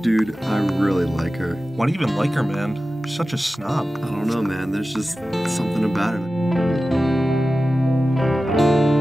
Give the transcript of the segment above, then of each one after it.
Dude, I really like her. Why do you even like her, man? You're such a snob. I don't know, man. There's just something about her.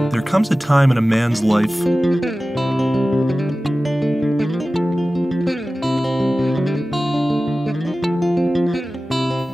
There comes a time in a man's life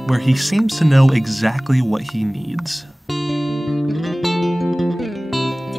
where he seems to know exactly what he needs. You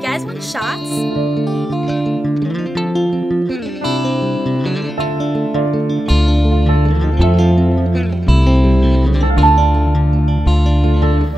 guys want shots?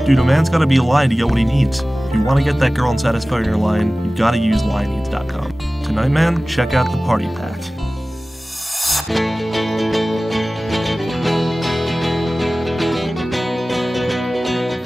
Dude, a man's gotta be a lion to get what he needs. If you wanna get that girl and satisfy your lion, you've gotta use lionneeds.com. Tonight, man, check out the party pack.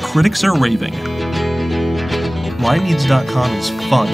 Critics are raving. Lionneeds.com is fun.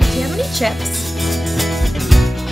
Do you have any chips?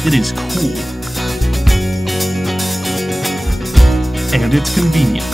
It is cool. It's convenient.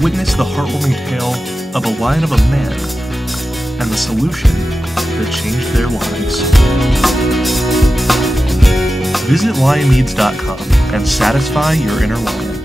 Witness the heartwarming tale of a lion of a man and the solution that changed their lives. Visit lionneeds.com and satisfy your inner lion.